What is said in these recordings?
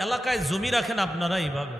এলাকায় জমি রাখেন আপনারা এইভাবে।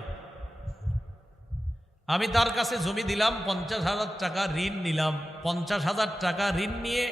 আমি তার কাছে জমি দিলাম, পঞ্চাশ হাজার টাকা ঋণ নিলাম। পঞ্চাশ হাজার টাকা ঋণ নিয়ে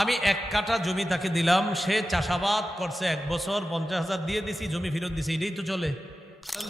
আমি এক কাঠা জমি তাকে দিলাম। সে চাষাবাদ করছে এক বছর, পঞ্চাশ হাজার দিয়ে দিছি, জমি ফেরত দিছি, এটাই তো চলে।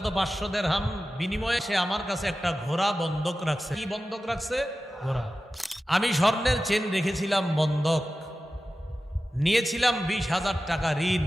তো পাঁচশো হাম বিনিময়ে সে আমার কাছে একটা ঘোড়া বন্ধক রাখছে। কি বন্ধক রাখছে? ঘোড়া। আমি স্বর্ণের চেন রেখেছিলাম বন্ধক নিয়েছিলাম বিশ হাজার টাকা ঋণ।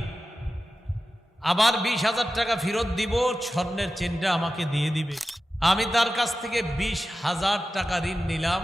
আবার বিশ হাজার টাকা ফেরত দিব, স্বর্ণের চেনটা আমাকে দিয়ে দিবে। আমি তার কাছ থেকে বিশ হাজার টাকা ঋণ নিলাম।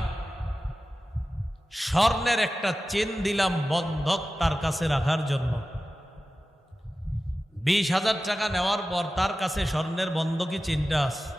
স্বর্ণের একটা চেন দিলাম বন্ধক তার কাছে রাখার জন্য। বিশ হাজার টাকা নেওয়ার পর তার কাছে স্বর্ণের বন্ধকি চেনটা আছে।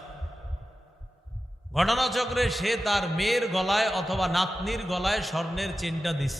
ঘটনাচক্রে সে তার মেয়ের গলায় অথবা নাতনির গলায় স্বর্ণের চেনটা দিস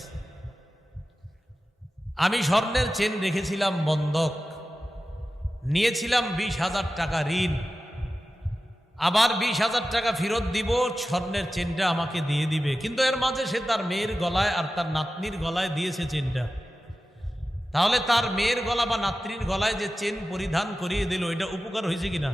আমি স্বর্ণের চেন রেখেছিলাম বন্ধক। নিয়েছিলাম বিশ হাজার টাকা ঋণ। আবার বিশ হাজার টাকা ফেরত দিব, স্বর্ণের চেনটা আমাকে দিয়ে দিবে। কিন্তু এর মাঝে সে তার মেয়ের গলায় আর তার নাতনির গলায় দিয়েছে চেনটা। তাহলে তার মেয়ের গলা বা নাতনির গলায় যে চেন পরিধান করিয়ে দিল, এটা উপকার হয়েছে কিনা?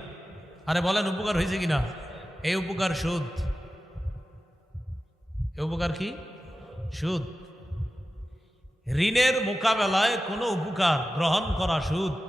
আরে বলেন, উপকার হয়েছে কিনা? এই উপকার সুদ। এই উপকার কি? সুদ। ঋণের মোকাবেলায় কোনো উপকার গ্রহণ করা সুদ।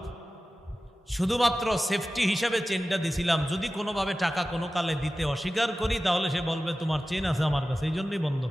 শুধুমাত্র সেফটি হিসাবে চেনটা দিছিলাম। যদি কোনোভাবে টাকা কোনো কালে দিতে অস্বীকার করি, তাহলে সে বলবে, তোমার চেন আছে আমার কাছে। এই জন্যই বন্ধ।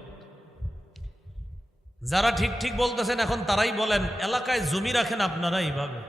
যারা ঠিক ঠিক বলতেছেন, এখন তারাই বলেন, এলাকায় জমি রাখেন আপনারা এইভাবে।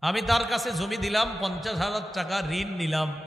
আমি তার কাছে জমি দিলাম, পঞ্চাশ হাজার টাকা ঋণ নিলাম।